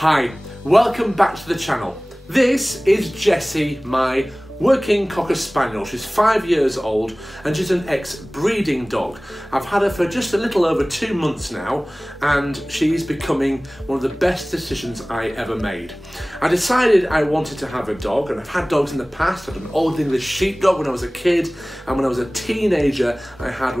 Hi, welcome back to the channel. This is Jessie, my working Cocker Spaniel. She's five years old and she's an ex-breeding dog. I've had her for just a little over two months now and she's becoming one of the best decisions I ever made. I decided I wanted to have a dog and I've had dogs in the past. I had an Old English Sheepdog when I was a kid and when I was a teenager I had a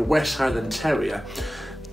West Highland Terrier.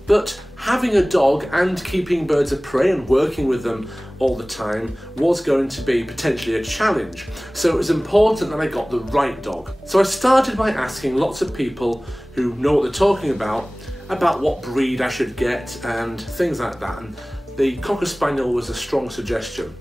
But having a dog and keeping birds of prey and working with them all the time was going to be potentially a challenge. So it was important that I got the right dog. So I started by asking lots of people who know what they're talking about about what breed I should get and things like that. And the Cocker Spaniel was a strong suggestion.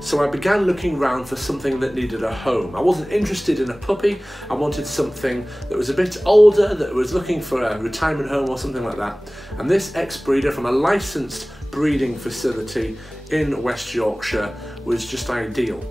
So I began looking around for something that needed a home. I wasn't interested in a puppy, I wanted something that was a bit older, that was looking for a retirement home or something like that. And this ex-breeder from a licensed breeding facility in West Yorkshire was just ideal.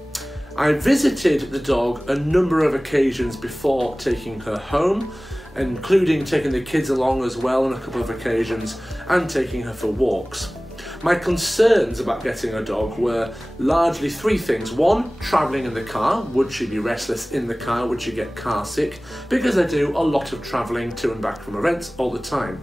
I visited the dog a number of occasions before taking her home, including taking the kids along as well on a couple of occasions and taking her for walks. My concerns about getting a dog were largely three things. One, travelling in the car. Would she be restless in the car? Would she get car sick? Because I do a lot of travelling to and back from events all the time.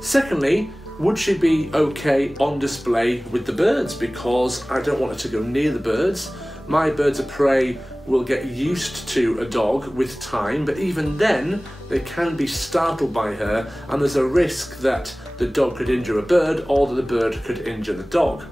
Secondly, would she be okay on display with the birds? Because I don't want her to go near the birds. My birds of prey will get used to a dog with time, but even then, they can be startled by her, and there's a risk that the dog could injure a bird or that the bird could injure the dog.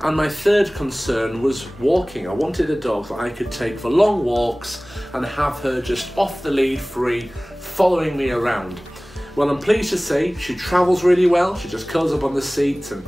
And my third concern was walking. I wanted a dog that I could take for long walks and have her just off the lead free, following me around. Well, I'm pleased to say she travels really well. She just curls up on the seat and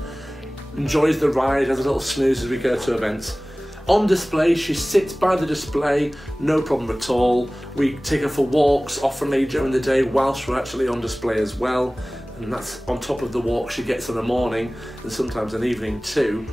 enjoys the ride, has a little snooze as we go to events. On display, she sits by the display, no problem at all. We take her for walks oftenly during the day whilst we're actually on display as well. And that's on top of the walk she gets in the morning and sometimes an evening too.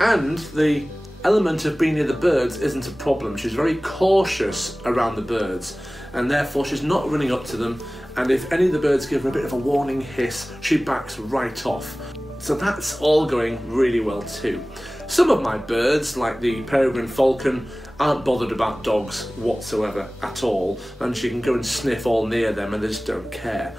And the element of being near the birds isn't a problem. She's very cautious around the birds and therefore she's not running up to them and if any of the birds give her a bit of a warning hiss, she backs right off. So that's all going really well too. Some of my birds, like the peregrine falcon, aren't bothered about dogs whatsoever at all, and she can go and sniff all near them and they just don't care.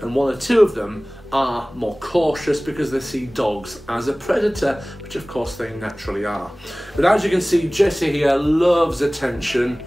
And one or two of them are more cautious because they see dogs as a predator, which of course they naturally are. But as you can see, Jessie here loves attention.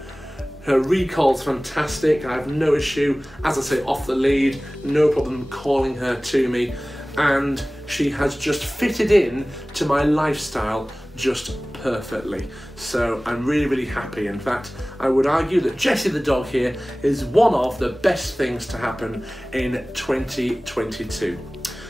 Her recall's fantastic. I have no issue, as I say, off the lead, no problem calling her to me. And she has just fitted in to my lifestyle just perfectly. So I'm really, really happy. In fact, I would argue that Jessie the dog here is one of the best things to happen in 2022.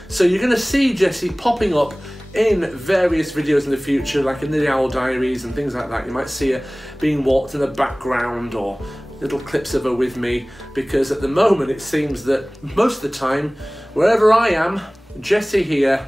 So you're going to see Jessie popping up in various videos in the future, like in the Owl Diaries and things like that. You might see her being walked in the background or little clips of her with me because at the moment it seems that most of the time, wherever I am, Jessie here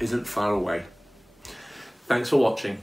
isn't far away. Thanks for watching.